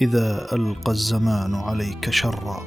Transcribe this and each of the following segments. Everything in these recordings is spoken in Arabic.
إذا ألقى الزمان عليك شرا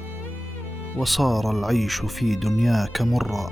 وصار العيش في دنياك مرا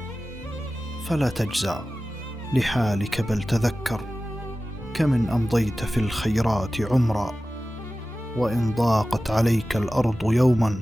فلا تجزع لحالك بل تذكر كمن أمضيت في الخيرات عمرا وإن ضاقت عليك الأرض يوما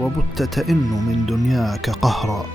وبت تئن من دنياك قهرا.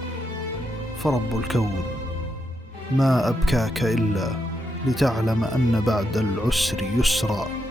فرب الكون ما أبكاك إلا لتعلم أن بعد العسر يسرا.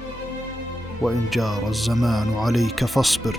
وإن جار الزمان عليك فاصبر.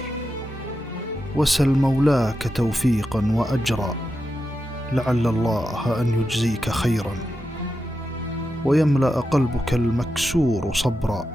وسل مولاك توفيقا واجرا. لعل الله أن يجزيك خيرا. ويملأ قلبك المكسور صبرا.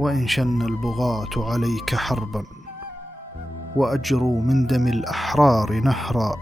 وإن شن البغاة عليك حربا. واجروا من دم الأحرار نهرا.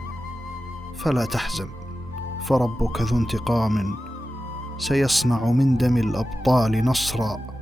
فلا تحزن فربك ذو انتقام. سيصنع من دم الأبطال نصرا.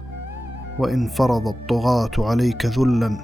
وإن فرض الطغاة عليك ذلا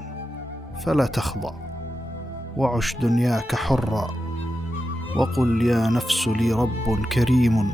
فلا تخضع وعش دنياك حرا وقل يا نفس لي رب كريم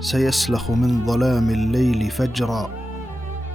سيسلخ من ظلام الليل فجرا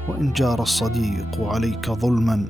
وإن جار الصديق عليك ظلما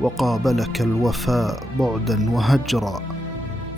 وقابلك الوفاء بعدا وهجرا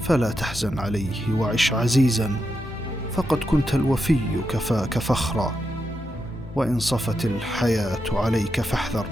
فلا تحزن عليه وعش عزيزا فقد كنت الوفي كفاك فخرا. وإن صفت الحياة عليك فاحذر.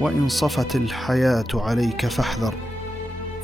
وإن صفت الحياة عليك فاحذر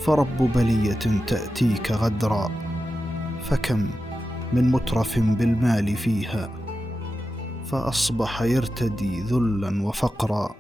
فرب بلية تأتيك غدرا. فكم من مترف بالمال فيها فأصبح يرتدي ذلا وفقرا.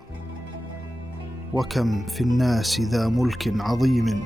وكم في الناس ذا ملك عظيم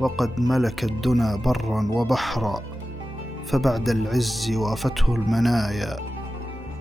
وقد ملك الدنا برا وبحرا. فبعد العز وافته المنايا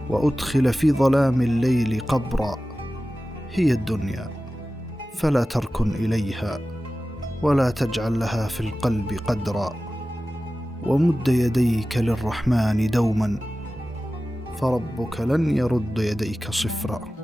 وأدخل في ظلام الليل قبرا. هي الدنيا فلا تركن إليها ولا تجعل لها في القلب قدرا. ومد يديك للرحمن دوما فربك لن يرد يديك صفرا.